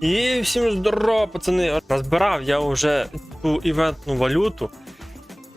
І всім здорово, пацани. Назбирав я вже ту івентну валюту.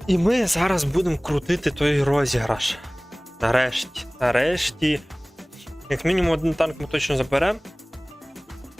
І ми зараз будемо крутити той розіграш. Нарешті. Нарешті. Як мінімум один танк ми точно заберемо.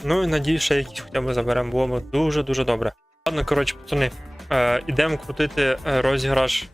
Ну і надіюсь, що якийсь хоча б заберемо, було б дуже-дуже добре. Ладно, коротше, пацани, е, ідемо крутити е, розіграш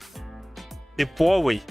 типовий.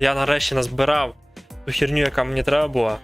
Я нарешті назбирав ту херню, яка мені треба була.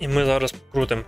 І ми зараз покрутимо.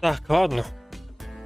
Так, ладно.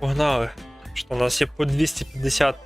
Погнали. Що у нас є по 250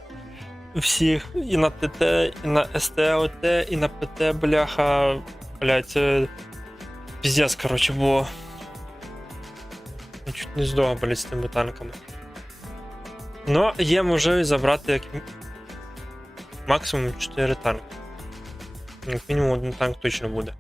всіх і на ТТ, і на СТОТ, і на ПТ, бляха. Блять, це піздець, коротше, було. Я чуть не здох, блять, з тими танками. Ну, є можливість забрати як максимум 4 танки. Як мінімум один танк точно буде.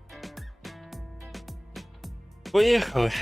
Поїхали.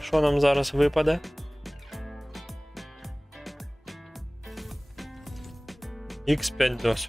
Що нам зараз випаде? X5 DOS.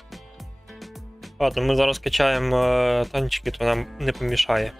Ладно, ми зараз качаємо е, танчики, то нам не помішає.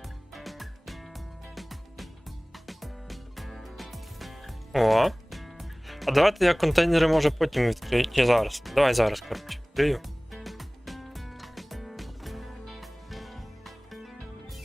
О. А давайте я контейнери може потім відкрию. Чи зараз. Давай зараз, коротше, відкрию.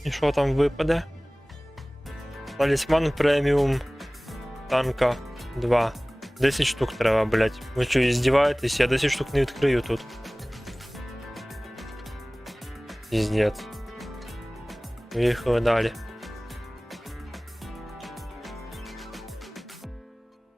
І що там випаде? Талісман преміум танка 2. 10 штук треба, блять. Ви що, здіваєтесь? Я 10 штук не відкрию тут. Піздець. Поїхали далі.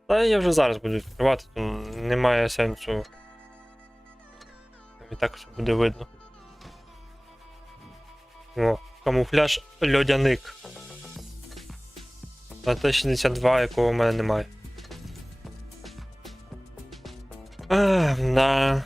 Та я вже зараз буду відкривати, то немає сенсу. І так все буде видно. О, камуфляж льодяник. На Т-62, якого в мене немає. А, да.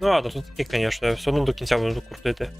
Ну ладно, тут такі, звісно, я все одно до кінця буду крутити.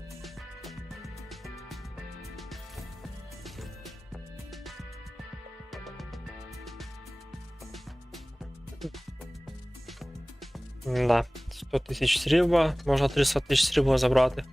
Да, 100 тисяч срібла, можна 300 тисяч срібла забрати.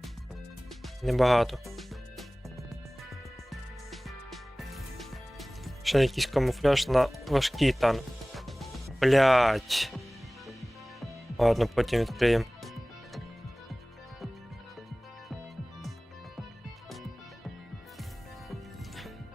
Небагато. Ще якийсь камуфляж на важкий танк. Блять. Ладно, потім відкриємо.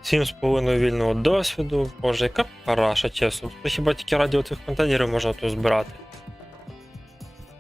Сім з половиною вільного досвіду. Боже, яка параша, чесно. Тут хіба тільки раді цих контейнерів можна тут збирати.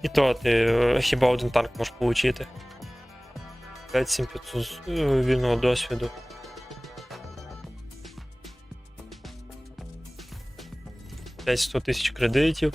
І то ти е, хіба один танк можеш отримати. 5-7500 з, е, вільного досвіду. П'ять 100 тисяч кредитів.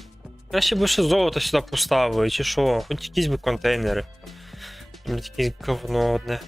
Краще би ще золото сюди поставили, чи що, хоч якісь би контейнери. Якесь говно одне.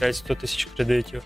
5-100 тисяч кредитів.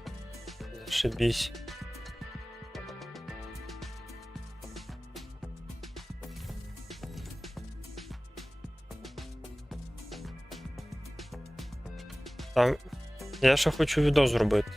Зашибісь. Там. Я ще хочу відео зробити.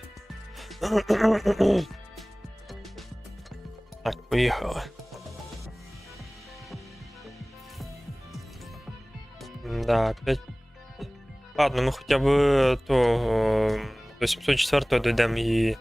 Так, поїхали. Да, 5. Ладно, ми хоча б того до 704 дійдемо і.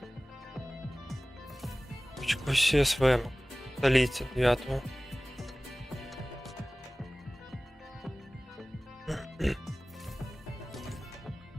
Хоч своєму. Століці 9.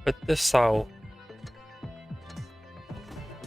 ПТСАУ.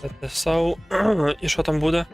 ПТСАУ. І що там буде?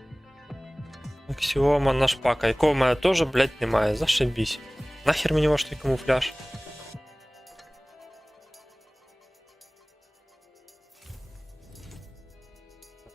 Аксіома на шпака, якого в мене теж, блядь, немає. Зашибісь. Нахер мені ваш камуфляж?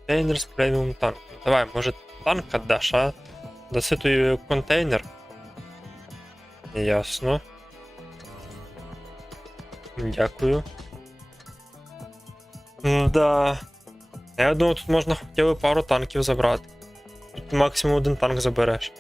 Контейнер з преміум танком. Давай, може танк отдаш, а? Даси той контейнер. Ясно. Дякую. Да. Я думаю, тут можна хоча б пару танків забрати. Тут максимум один танк забереш.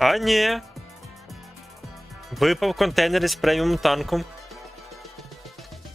А ні. Випав контейнер із преміум танком.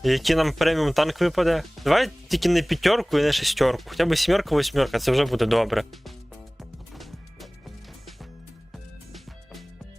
Який нам преміум танк випаде? Давай тільки не п'ятерку і не шестерку. Хоча б сімерка, восьмерка, це вже буде добре.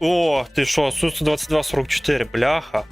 О, ти що, Су-122-44, бляха.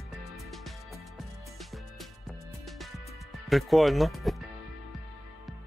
Прикольно.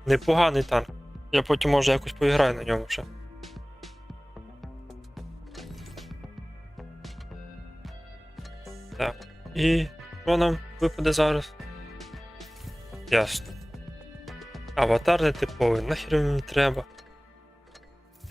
Непоганий танк. Я потім може якось поіграю на ньому ще. Так. І що нам випаде зараз? Ясно. Аватар не типовий, нахер мені треба.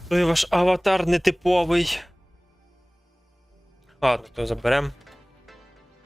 Той ваш аватар не типовий. Ладно, то заберем.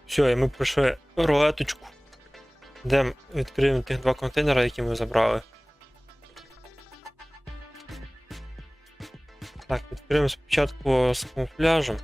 Все, і ми пройшли рулеточку. Йдемо відкриємо тих два контейнери, які ми забрали. Так, відкриємо спочатку з камуфляжем.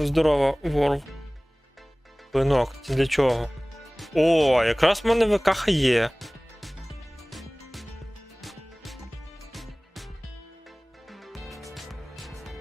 Здорово, ворв. Клинок, це для чого? О, якраз в мене ВКХ є.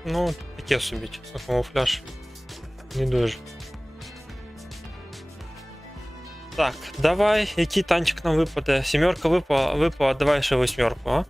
Ну, таке собі, чесно, камуфляж. Не дуже. Так, давай, який танчик нам випаде? Сімерка випала, випала, давай ще восьмерку, а?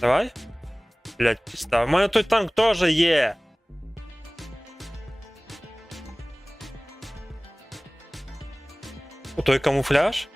Давай? Блять, пізда. У мене той танк теж є. той камуфляж?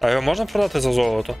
А його можна продати за золото?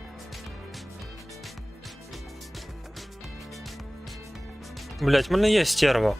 Блять, в мене є стерва.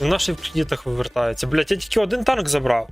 Вона ще й в кредитах вивертається. Блять, я тільки один танк забрав.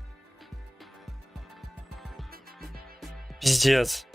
Піздец.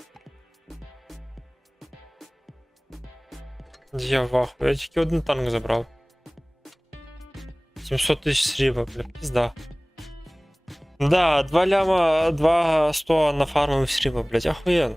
Я в ахуї, я тільки один танк забрав. 700 тисяч срібла, бля, пізда. Да, 2 ляма, 2 100 нафармив срібла, блять, ахуєнно.